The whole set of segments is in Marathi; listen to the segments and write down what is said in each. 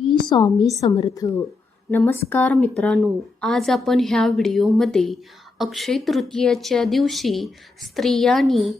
श्री स्वामी समर्थ. नमस्कार मित्रांनो आज आपण ह्या व्हिडिओमध्ये अक्षय तृतीयाच्या दिवशी स्त्रियांनी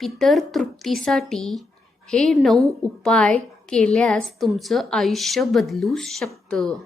पितर तृप्तीसाठी हे नऊ उपाय केल्यास तुमचं आयुष्य बदलू शकतं.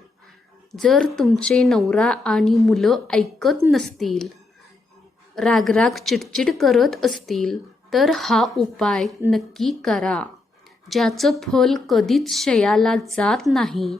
जर तुमचे नवरा आणि मुलं ऐकत नसतील रागराग चिडचिड करत असतील तर हा उपाय नक्की करा. ज्याचं फल कधीच क्षयाला जात नाही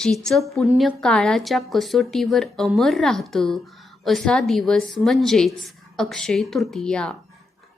जिचं पुण्य काळाच्या कसोटीवर अमर राहतं असा दिवस म्हणजेच अक्षय तृतीया.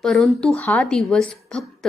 परंतु हा दिवस फक्त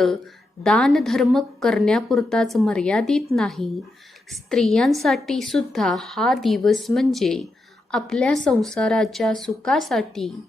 दानधर्म करण्यापुरताच मर्यादित नाही स्त्रियांसाठी सुद्धा हा दिवस म्हणजे आपल्या संसाराच्या सुखासाठी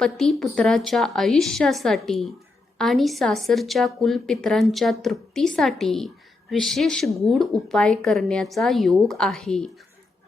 पतीपुत्राच्या आयुष्यासाठी आणि सासरच्या कुलपित्रांच्या तृप्तीसाठी विशेष गूढ उपाय करण्याचा योग आहे.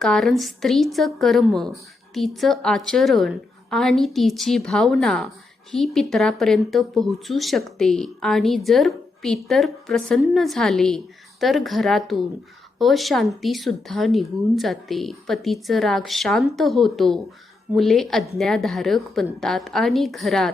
कारण स्त्रीचं कर्म तिचं आचरण आणि तिची भावना ही पितरापर्यंत पोहोचू शकते आणि जर पितर प्रसन्न झाले तर घरातून अशांतीसुद्धा निघून जाते. पतीचं राग शांत होतो. मुले अज्ञाधारक बनतात आणि घरात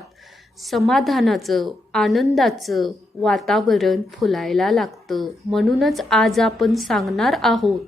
समाधानाचं आनंदाचं वातावरण फुलायला लागतं. म्हणूनच आज आपण सांगणार आहोत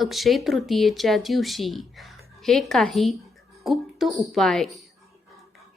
अक्षय तृतीयेच्या दिवशी हे काही गुप्त उपाय.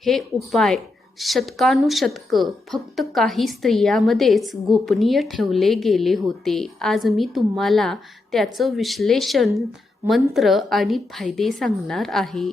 हे उपाय शतकानुशतकं फक्त काही स्त्रियामध्येच गोपनीय ठेवले गेले होते. आज मी तुम्हाला त्याचं विश्लेषण मंत्र आणि फायदे सांगणार आहे.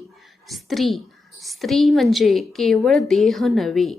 स्त्री स्त्री म्हणजे केवळ देह नव्हे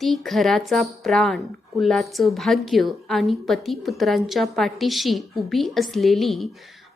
ती घराचा प्राण कुलाचं भाग्य आणि पतीपुत्रांच्या पाठीशी उभी असलेली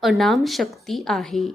अनाम शक्ती आहे.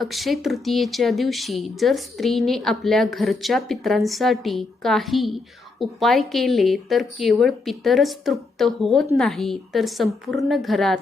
अक्षय तृतीयेच्या दिवशी जर स्त्रीने आपल्या घरच्या पितरांसाठी काही उपाय केले तर केवळ पितरच तृप्त होत नाही तर संपूर्ण घरात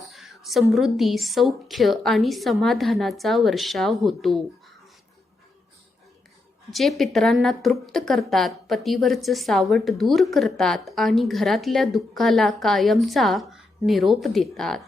समृद्धी सौख्य आणि समाधानाचा वर्षाव होतो. जे पितरांना तृप्त करतात पतीवरचं सावट दूर करतात आणि घरातल्या दुःखाला कायमचा निरोप देतात.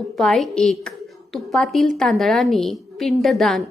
उपाय एक तुपातील तांदळाने पिंडदान.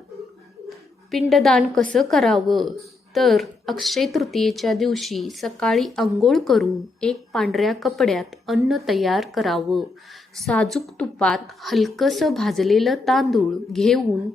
पिंडदान कसं करावं? तर अक्षय तृतीयेच्या दिवशी सकाळी आंघोळ करून एक पांढऱ्या कपड्यात अन्न तयार करावं. साजूक तुपात हलकंसं भाजलेलं तांदूळ घेऊन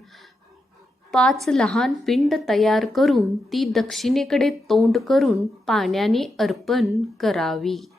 पाच लहान पिंड तयार करून ती दक्षिणेकडे तोंड करून पाण्याने अर्पण करावी.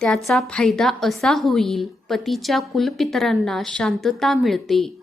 त्याचा फायदा असा होईल पतीच्या कुलपितरांना शांतता मिळते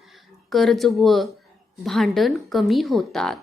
कर्ज व भांडण कमी होतात.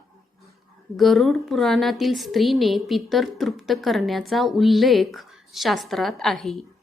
गरुड पुराणातील स्त्रीने पितर तृप्त करण्याचा उल्लेख शास्त्रात आहे.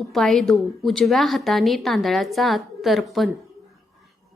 उपाय दोन उजव्या हाताने तांदळाचा तर्पण.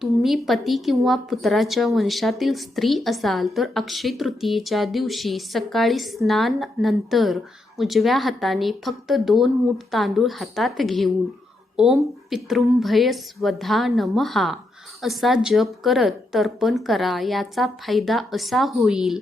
तुम्ही पती किंवा पुत्राच्या वंशातील स्त्री असाल तर अक्षय तृतीयेच्या दिवशी सकाळी स्नान नंतर उजव्या हाताने फक्त दोन मूठ तांदूळ हातात घेऊन ओम पितृंभय स्वधा नमहा. असा जप करत तर्पण करा. याचा फायदा असा होईल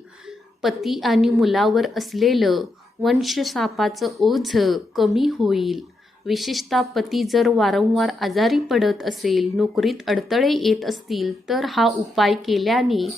पती आणि मुलावर असलेलं वंशसापाचं ओझं कमी होईल. विशेषतः पती जर वारंवार आजारी पडत असेल नोकरीत अडथळे येत असतील तर हा उपाय केल्याने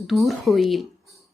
दूर होईल.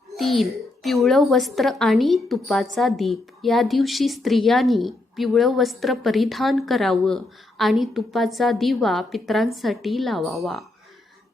तीन पिवळं वस्त्र आणि तुपाचा दीप. या दिवशी स्त्रियांनी पिवळं वस्त्र परिधान करावं आणि तुपाचा दिवा पित्रांसाठी लावावा.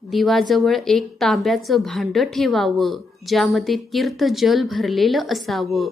दिवाजवळ एक तांब्याचं भांडं ठेवावं ज्यामध्ये तीर्थ जल भरलेलं असावं.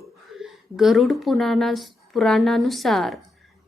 गरुड पुराणा पुराणानुसार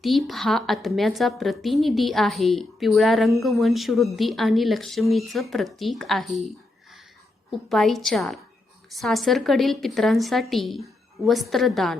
दीप हा आत्म्याचा प्रतिनिधी आहे. पिवळा रंग वंशवृद्धी आणि लक्ष्मीचं प्रतीक आहे. उपाय चार. सासरकडील पितरांसाठी वस्त्रदान.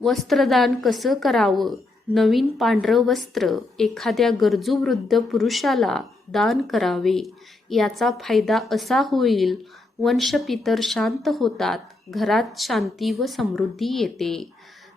वस्त्रदान कसं करावं? नवीन पांढरं वस्त्र एखाद्या गरजू वृद्ध पुरुषाला दान करावे. याचा फायदा असा होईल वंशपितर शांत होतात घरात शांती व समृद्धी येते.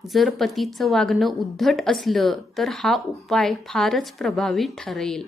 जर पतीचं वागणं उद्धट असलं तर हा उपाय फारच प्रभावी ठरेल.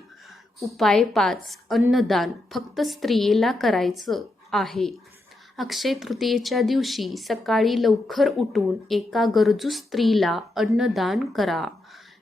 उपाय पाच अन्नदान फक्त स्त्रियेला करायचं आहे. अक्षय तृतीयेच्या दिवशी सकाळी लवकर उठून एका गरजू स्त्रीला अन्नदान करा.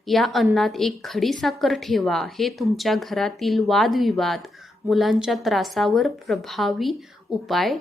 या अन्नात एक खडी साखर ठेवा. हे तुमच्या घरातील वादविवाद मुलांच्या त्रासावर प्रभावी उपाय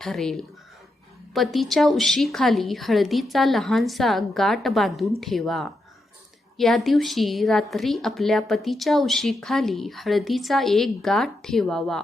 ठरेल. पतीच्या उशीखाली हळदीचा लहानसा गाठ बांधून ठेवा. या दिवशी रात्री आपल्या पतीच्या उशीखाली हळदीचा एक गाठ ठेवावा.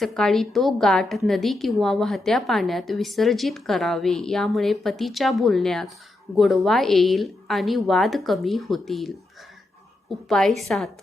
सकाळी तो गाठ नदी किंवा वाहत्या पाण्यात विसर्जित करावे. यामुळे पतीच्या बोलण्यात गोडवा येईल आणि वाद कमी होतील. उपाय सात.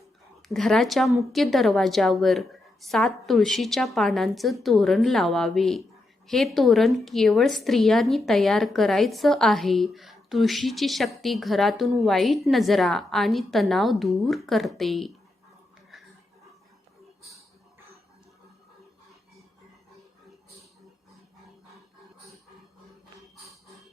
घराच्या मुख्य दरवाजावर सात तुळशीच्या पानांचं तोरण लावावे. हे तोरण केवळ स्त्रियांनी तयार करायचं आहे. तुळशीची शक्ती घरातून वाईट नजरा आणि तणाव दूर करते.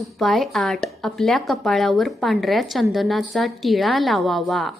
उपाय आठ. आपल्या कपाळावर पांढऱ्या चंदनाचा टिळा लावावा.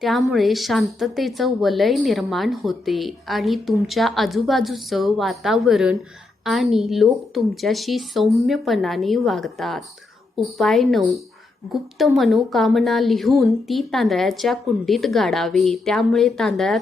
त्यामुळे शांततेचं वलय निर्माण होते आणि तुमच्या आजूबाजूचं वातावरण आणि लोक तुमच्याशी सौम्यपणाने वागतात. उपाय नऊ. गुप्त मनोकामना लिहून ती तांदळाच्या कुंडीत गाडावे. त्यामुळे तांदळात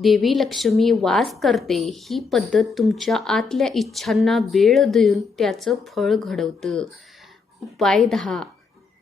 देवी लक्ष्मी वास करते ही पद्धत तुमच्या आतल्या इच्छांना वेळ देऊन त्याचं फळ घडवतं. उपाय दहा.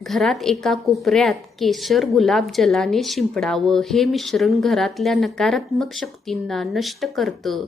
घरात एका कोपऱ्यात केशर गुलाब जलाने शिंपडावं हे मिश्रण घरातल्या नकारात्मक शक्तींना नष्ट करतं.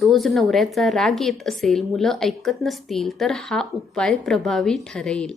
रोज नवऱ्याचा राग येत असेल मुलं ऐकत नसतील तर हा उपाय प्रभावी ठरेल.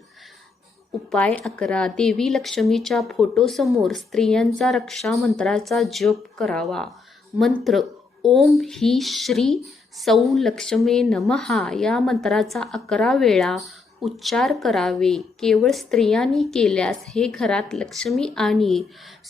उपाय अकरा. देवी लक्ष्मीच्या फोटोसमोर स्त्रियांचा रक्षामंत्राचा जप करावा. मंत्र. ओम ही श्री सौ लक्ष्मे नमहा या मंत्राचा अकरा वेळा उच्चार करावे. केवळ स्त्रियांनी केल्यास हे घरात लक्ष्मी आणि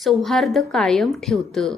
सौहार्द कायम ठेवतं.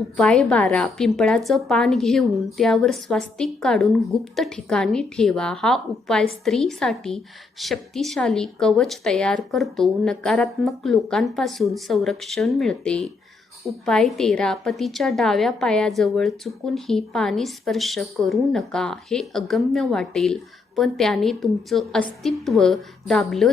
उपाय बारा. पिंपळाचं पान घेऊन त्यावर स्वास्तिक काढून गुप्त ठिकाणी ठेवा. हा उपाय स्त्रीसाठी शक्तिशाली कवच तयार करतो. नकारात्मक लोकांपासून संरक्षण मिळते. उपाय तेरा. पतीच्या डाव्या पायाजवळ चुकूनही पाणी स्पर्श करू नका हे अगम्य वाटेल. पण त्याने तुमचं अस्तित्व दाबलं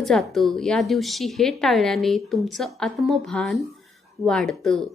जातं. या दिवशी हे टाळल्याने तुमचं आत्मभान वाढतं.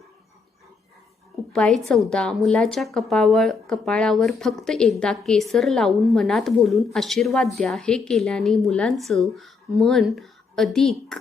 उपाय चौदा. मुलाच्या कपाळ कपाळावर फक्त एकदा केसर लावून मनात बोलून आशीर्वाद द्या. हे केल्याने मुलांचं मन अधिक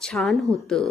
छान होतं.